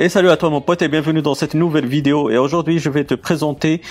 Et salut à toi mon pote et bienvenue dans cette nouvelle vidéo. Et aujourd'hui je vais te présenter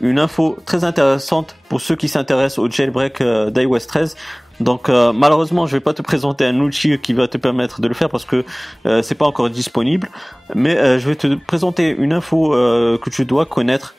une info très intéressante pour ceux qui s'intéressent au jailbreak euh, d'iOS 13. Donc euh, malheureusement je vais pas te présenter un outil qui va te permettre de le faire parce que euh, c'est pas encore disponible. Mais je vais te présenter une info que tu dois connaître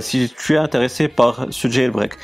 si tu es intéressé par ce jailbreak.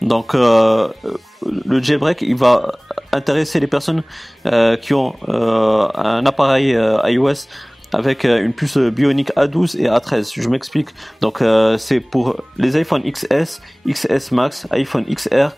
Donc le jailbreak il va intéresser les personnes qui ont un appareil iOS avec euh, une puce Bionic A12 et A13. Je m'explique. Donc euh, c'est pour les iPhone XS, XS Max, iPhone XR,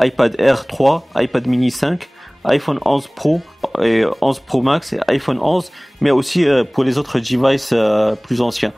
iPad Air 3, iPad mini 5, iPhone 11 Pro et 11 Pro Max et iPhone 11, mais aussi euh, pour les autres devices plus anciens.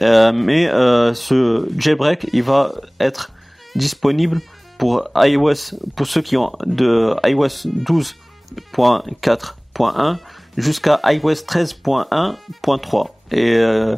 mais ce jailbreak, il va être disponible pour iOS, pour ceux qui ont de iOS 12.4.1 jusqu'à iOS 13.1.3 et euh,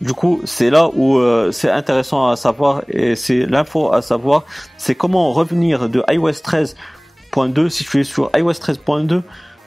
du coup, c'est là où euh, c'est intéressant à savoir et c'est l'info à savoir, c'est comment revenir de iOS 13.2 si tu es sur iOS 13.2,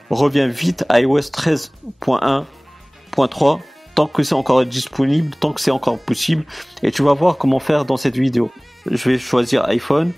reviens vite à iOS 13.1.3 tant que c'est encore disponible, tant que c'est encore possible et tu vas voir comment faire dans cette vidéo. Je vais choisir iPhone.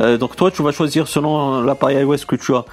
Euh, donc toi, tu vas choisir selon l'appareil iOS que tu as.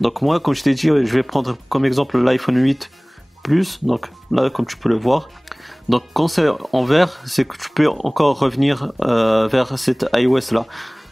Donc moi, comme je t'ai dit, je vais prendre comme exemple l'iPhone 8 Plus. Donc là, comme tu peux le voir. Donc quand c'est en vert, c'est que tu peux encore revenir euh, vers cette iOS là.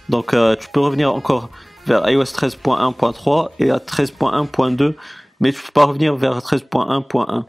Donc euh, tu peux revenir encore vers iOS 13.1.3 et à 13.1.2, mais tu peux pas revenir vers 13.1.1.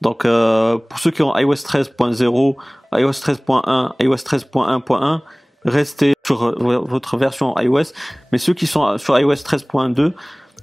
Donc euh, pour ceux qui ont iOS 13.0, iOS 13.1, iOS 13.1.1, restez sur votre version iOS. Mais ceux qui sont sur iOS 13.2,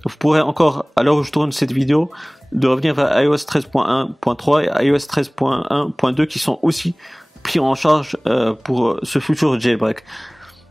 vous pourrez encore, à l'heure où je tourne cette vidéo, de revenir vers iOS 13.1.3 et iOS 13.1.2 qui sont aussi pris en charge euh, pour ce futur jailbreak.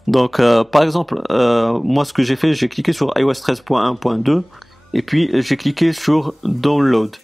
Donc, euh, par exemple, euh, moi, ce que j'ai fait, j'ai cliqué sur iOS 13.1.2 et puis j'ai cliqué sur Download.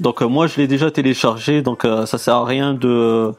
Donc, moi, je l'ai déjà téléchargé, donc ça sert à rien de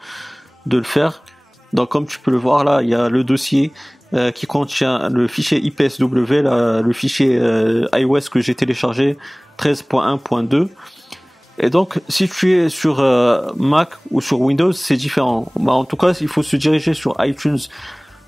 de le faire. Donc, comme tu peux le voir là, il y a le dossier euh, qui contient le fichier IPSW, le fichier euh, iOS que j'ai téléchargé 13.1.2. Et donc, si tu es sur euh, Mac ou sur Windows, c'est différent. Bah, en tout cas, il faut se diriger sur iTunes.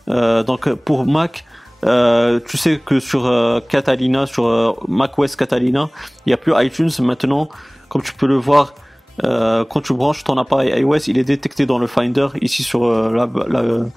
donc, pour Mac, tu sais que sur Catalina, sur macOS Catalina, il n'y a plus iTunes. Maintenant, comme tu peux le voir, quand tu branches ton appareil iOS, il est détecté dans le Finder, ici sur le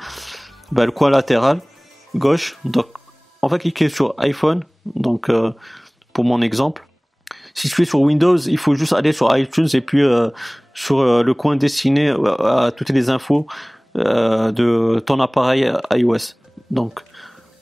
coin latéral gauche. Donc, on va cliquer sur iPhone. Donc, euh, pour mon exemple. Si tu es sur Windows, il faut juste aller sur iTunes et puis euh, sur euh, le coin destiné à toutes les infos de ton appareil iOS. Donc,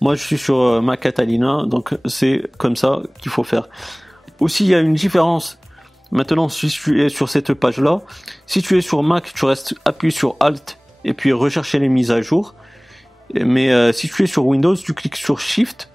moi, je suis sur Mac Catalina, donc c'est comme ça qu'il faut faire. Aussi, il y a une différence. Maintenant, si tu es sur cette page-là, si tu es sur Mac, tu restes appuyé sur Alt et puis rechercher les mises à jour. Mais euh, si tu es sur Windows, tu cliques sur Shift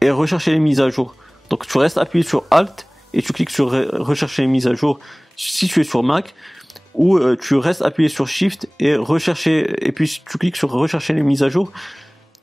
et rechercher les mises à jour. Donc tu restes appuyé sur Alt et tu cliques sur rechercher les mises à jour si tu es sur Mac ou euh, tu restes appuyé sur Shift et rechercher et puis tu cliques sur rechercher les mises à jour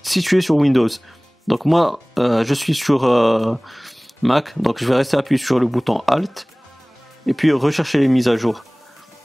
si tu es sur Windows. Donc moi euh, je suis sur Mac donc je vais rester appuyé sur le bouton Alt et puis rechercher les mises à jour.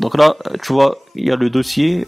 Donc là tu vois il y a le dossier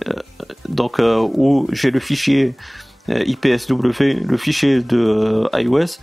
donc où j'ai le fichier euh, IPSW, le fichier de euh, iOS.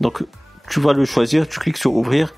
Donc tu vas le choisir, tu cliques sur ouvrir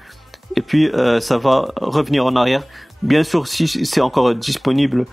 et puis euh, ça va revenir en arrière. Bien sûr, si c'est encore disponible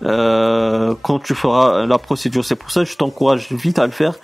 quand tu feras la procédure, c'est pour ça je t'encourage vite à le faire.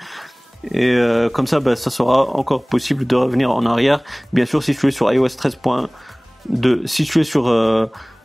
Et comme ça, ben, ça sera encore possible de revenir en arrière. Bien sûr, si tu es sur iOS 13.2, si tu es sur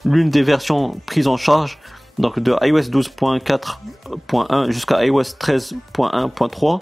l'une des versions prises en charge, donc de iOS 12.4.1 jusqu'à iOS 13.1.3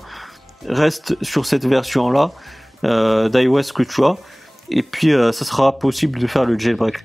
reste sur cette version là euh, d'iOS que tu as. Et puis euh, ça sera possible de faire le jailbreak.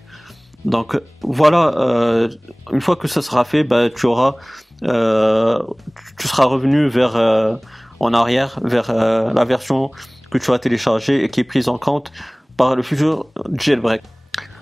Donc voilà euh, une fois que ça sera fait bah, tu auras euh, tu seras revenu vers euh, en arrière vers la version que tu as téléchargée et qui est prise en compte par le futur jailbreak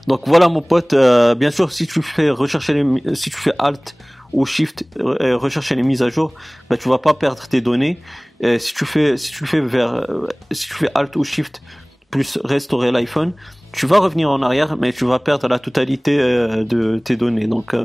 donc voilà mon pote, euh, bien sûr si tu fais rechercher les, si tu fais Alt ou Shift euh, rechercher les mises à jour, bah, tu vas pas perdre tes données. Et si tu fais si tu fais vers si tu fais Alt ou Shift plus restaurer l'iPhone, tu vas revenir en arrière, mais tu vas perdre la totalité euh, de tes données. Donc, euh,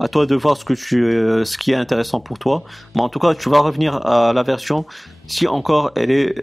à toi de voir ce que tu, euh, ce qui est intéressant pour toi. Mais en tout cas, tu vas revenir à la version si encore elle est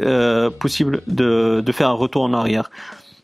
possible de, de faire un retour en arrière.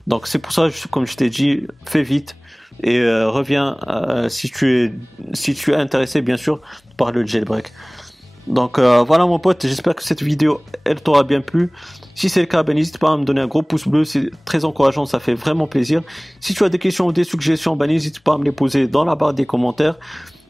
Donc, c'est pour ça, comme je t'ai dit, fais vite et reviens si tu es si tu es intéressé, bien sûr, par le jailbreak. Donc voilà mon pote, j'espère que cette vidéo elle t'aura bien plu. Si c'est le cas, ben, n'hésite pas à me donner un gros pouce bleu, c'est très encourageant, ça fait vraiment plaisir. Si tu as des questions ou des suggestions, ben, n'hésite pas à me les poser dans la barre des commentaires.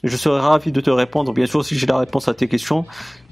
Je serai ravi de te répondre, bien sûr, si j'ai la réponse à tes questions.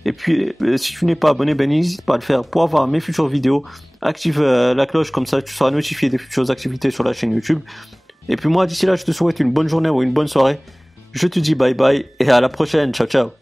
Et puis, euh, si tu n'es pas abonné, ben, n'hésite pas à le faire pour avoir mes futures vidéos. Active euh, la cloche, comme ça tu seras notifié des futures activités sur la chaîne YouTube. Et puis moi, d'ici là, je te souhaite une bonne journée ou une bonne soirée. Je te dis bye bye et à la prochaine. Ciao, ciao.